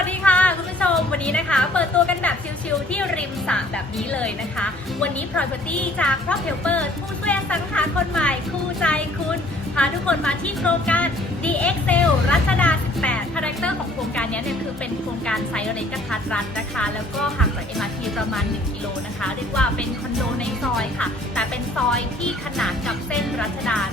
วัสดีค่ะคุณผู้ชมวันนี้นะคะ เปิดตัวกันแบบชิลๆที่ริมสระแบบนี้เลยนะคะ วันนี้ Property จากครอบเฮลเปอร์ผู้ช่วยสังหาคนใหม่คู่ใจคุณพาทุกคนมาที่โครงการ DXL รัชดา 18 คาแรคเตอร์ของโครงการนี้เนี่ยคือเป็นโครงการไซส์เล็กกระทัดรัดนะคะ แล้วก็ห่างจาก MRT ประมาณ 1 กิโลนะคะ เรียกว่าเป็นคอนโดในซอยค่ะ แต่เป็นซอยที่ขนานกับเส้นรัชดา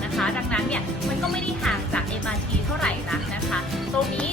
นะคะ ดังนั้นเนี่ยมันก็ไม่ได้ห่างจาก MRT เท่าไหร่นักนะคะ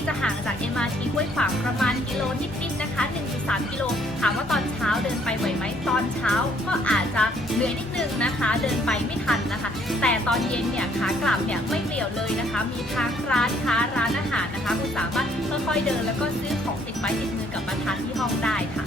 จะห่างจาก MRT ห้วยขวางประมาณกิโลนิดๆนะคะ 1.3 กิโล ถามว่าตอนเช้าเดินไปไหวไหมตอนเช้าก็อาจจะเหนื่อยนิดนึงนะคะ เดินไปไม่ทันนะคะ แต่ตอนเย็นเนี่ยขากลับเนี่ยไม่เปลี่ยวเลยนะคะ มีทางร้านค้าร้านอาหารนะคะคุณสามารถค่อยๆเดินแล้วก็ซื้อของติดไม้ติดมือกลับมาทานที่ห้องได้ค่ะ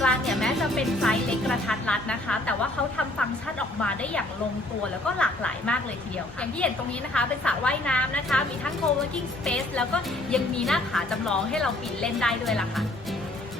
กลางเนี่ยแม้จะเป็นไซส์เล็กกระทัดรัดนะคะ แต่ว่าเขาทำฟังก์ชันออกมาได้อย่างลงตัวแล้วก็หลากหลายมากเลยทีเดียว อย่างที่เห็นตรงนี้นะคะ เป็นสระว่ายน้ำนะคะ มีทั้ง co-working space แล้วก็ยังมีหน้าผาจำลองให้เราปีนเล่นได้ด้วยล่ะค่ะ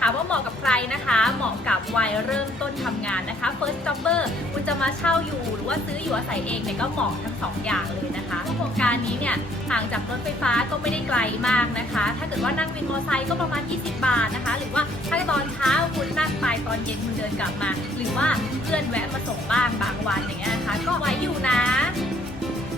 ถามว่าเหมาะกับใครนะคะ เหมาะกับวัยเริ่มต้นทำงานนะคะ first jobber คุณจะมาเช่าอยู่หรือว่าซื้ออยู่อาศัยเองเนี่ยก็เหมาะทั้งสองอย่างเลยนะคะโครงการนี้เนี่ยห่างจากรถไฟฟ้าก็ไม่ได้ไกลมากนะคะ ถ้าเกิดว่านั่งวินมอเตอร์ไซค์ก็ประมาณ 20 บาทนะคะ หรือว่าถ้าตอนเช้าคุณนั่งไปตอนเย็นคุณเดินกลับมา หรือว่าเพื่อนแวะมาส่งบ้างบางวันอย่างเงี้ยนะคะ ก็ไหวอยู่นะ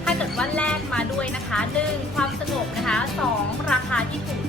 ถ้าเกิดว่าแลกมาด้วยนะคะ 1. ความสงบนะคะ 2. ราคาที่ถูก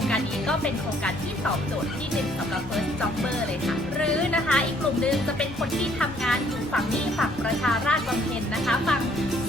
รงการนี้ก็เป็นโครงการที่ตอบโจทย์ที่หนึ่งสำหรับ first jobber เลยค่ะ หรือนะคะอีกกลุ่มหนึ่งจะเป็นคนที่ทำงานอยู่ฝั่งนี้ฝั่งประชาราชบำเพ็ญนะคะ ฝั่ง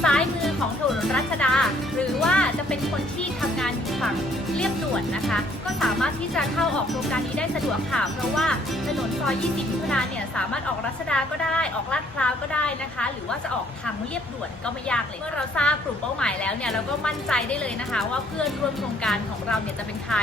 ซ้ายมือของถนนรัชดา หรือว่าจะเป็นคนที่ทำงานอยู่ฝั่งเรียบด่วนนะคะ ก็สามารถที่จะเข้าออกโครงการนี้ได้สะดวกค่ะ เพราะว่าถนนซอย 20มิถุนาเนี่ยสามารถออกรัชดาก็ได้ออกลาดพร้าวก็ได้นะคะ หรือว่าจะออกทางเรียบด่วนก็ไม่ยากเลยเมื่อเราทราบกลุ่มเป้าหมายแล้วเนี่ยเราก็มั่นใจได้เลยนะคะ ว่าเพื่อนร่วมโครงการของเราเนี่ยจะเป็นใคร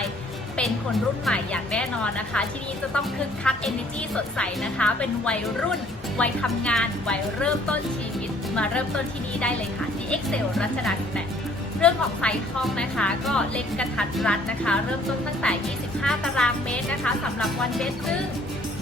เป็นคนรุ่นใหม่อย่างแน่นอนนะคะ ที่นี่จะต้องคึกคัก energy สดใสนะคะ เป็นวัยรุ่น วัยทำงาน วัยเริ่มต้นชีวิต มาเริ่มต้นที่นี่ได้เลยค่ะ ที่ Excel รัชดา18เรื่องของไซส์ห้องนะคะ ก็เล็กกระทัดรัดนะคะ เริ่มต้นตั้งแต่ 25 ตารางเมตรนะคะสำหรับวันเบดซึ่ง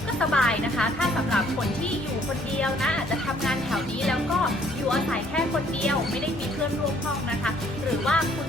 ก็สบายนะคะ ถ้าสำหรับคนที่อยู่คนเดียวนะอาจจะทำงานแถวนี้แล้วก็อยู่อาศัยแค่คนเดียว ไม่ได้มีเพื่อนร่วมห้องนะคะ หรือว่าคุณ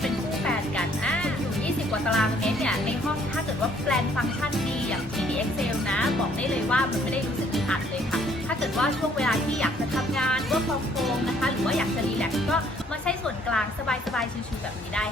ดว่าแปลนฟังก์ชันดีอย่างที่ Excel นะ บอกได้เลยว่ามันไม่ได้รู้สึกอึดอัดเลยค่ะ ถ้าเกิดว่าช่วงเวลาที่อยากจะทำงานว่าฟองโฟงนะคะ หรือว่าอยากจะรีแลกซ์ก็มาใช้ส่วนกลางสบายๆชิวๆแบบนี้ได้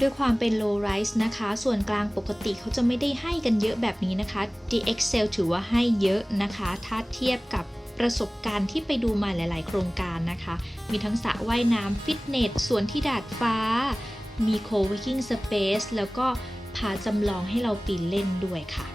ด้วยความเป็น low rise นะคะ ส่วนกลางปกติเขาจะไม่ได้ให้กันเยอะแบบนี้นะคะ DXL ถือว่าให้เยอะนะคะ ถ้าเทียบกับประสบการณ์ที่ไปดูมาหลาย ๆ โครงการนะคะ มีทั้งสระว่ายน้ำฟิตเนสสวนที่ดาดฟ้า มี co-working space แล้วก็พาจำลองให้เราปีนเล่นด้วยค่ะ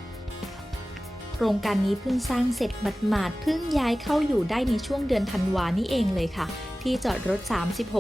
โครงการนี้เพิ่งสร้างเสร็จหมาดๆเพิ่งย้ายเข้าอยู่ได้ในช่วงเดือนธันวานี่เองเลยค่ะ ที่จอดรถ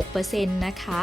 36%นะคะ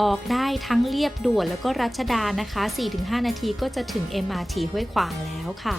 ออกได้ทั้งเรียบด่วนแล้วก็รัชดานะคะ 4-5 นาทีก็จะถึง MRT ห้วยขวางแล้วค่ะ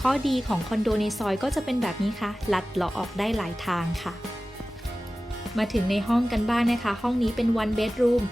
ข้อดีของคอนโดในซอยก็จะเป็นแบบนี้ค่ะ ลัดเลาะออกได้หลายทางค่ะ มาถึงในห้องกันบ้างนะคะ ห้องนี้เป็น one bedroom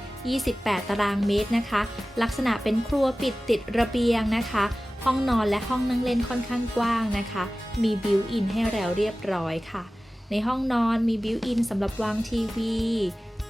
28 ตารางเมตรนะคะ ลักษณะเป็นครัวปิดติดระเบียงนะคะ ห้องนอนและห้องนั่งเล่นค่อนข้างกว้างนะคะ มีบิวอินให้แล้วเรียบร้อยค่ะ ในห้องนอนมีบิวอินสำหรับวางทีวี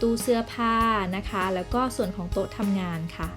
ตู้เสื้อผ้านะคะ แล้วก็ส่วนของโต๊ะทำงานค่ะ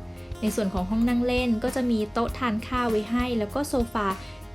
ในส่วนของห้องนั่งเล่นก็จะมีโต๊ะทานข้าวไว้ให้ แล้วก็โซฟา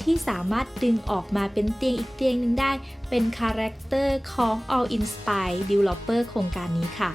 ที่สามารถดึงออกมาเป็นเตียงอีกเตียงหนึ่งได้ เป็นคาแรคเตอร์ของ All Inspire Developer โครงการนี้ค่ะ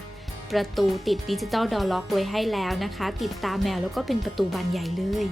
ประตูติดดิจิตอลดอล็อกไว้ให้แล้วนะคะ ติดตาแมวแล้วก็เป็นประตูบานใหญ่เลย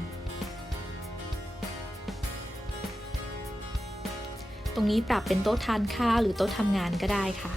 ตรงนี้ปรับเป็นโต๊ะทานข้าวหรือโต๊ะทำงานก็ได้ค่ะ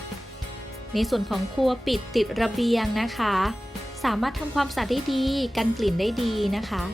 ในส่วนของครัวปิดติดระเบียงนะคะ สามารถทำความสะอาดได้ดี กันกลิ่นได้ดีนะคะ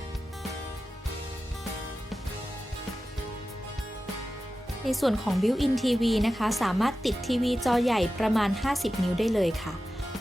ในส่วนของ Built-in TV นะคะ สามารถติดทีวีจอใหญ่ประมาณ 50 นิ้วได้เลยค่ะ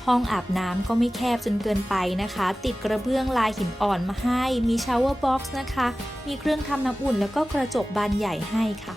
ห้องอาบน้ำก็ไม่แคบจนเกินไปนะคะ ติดกระเบื้องลายหินอ่อนมาให้ มีชาวเวอร์บ็อกซ์นะคะ มีเครื่องทำน้ำอุ่นแล้วก็กระจกบานใหญ่ให้ค่ะ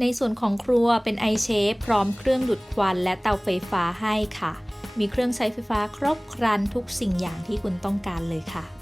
ในส่วนของครัวเป็น i s h a p พร้อมเครื่องดูดควันและเตาไฟฟ้าให้ค่ะ มีเครื่องใช้ไฟฟ้าครบครันทุกสิ่งอย่างที่คุณต้องการเลยค่ะ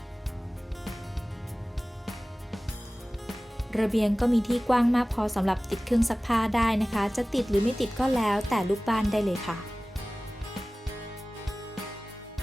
ระเบียงก็มีที่กว้างมากพอสำหรับติดเครื่องซักผ้าได้นะคะ จะติดหรือไม่ติดก็แล้วแต่ลูกบ้านได้เลยค่ะ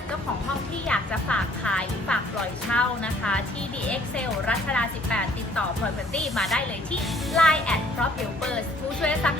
เจ้าของห้องที่อยากจะฝากขายหรือฝากปล่อยเช่านะคะ ที่ DXL รัชดา 18 ติดต่อ Property มาได้เลยที่ Line at p r o p e l p e r s ผู้ช่วยสัก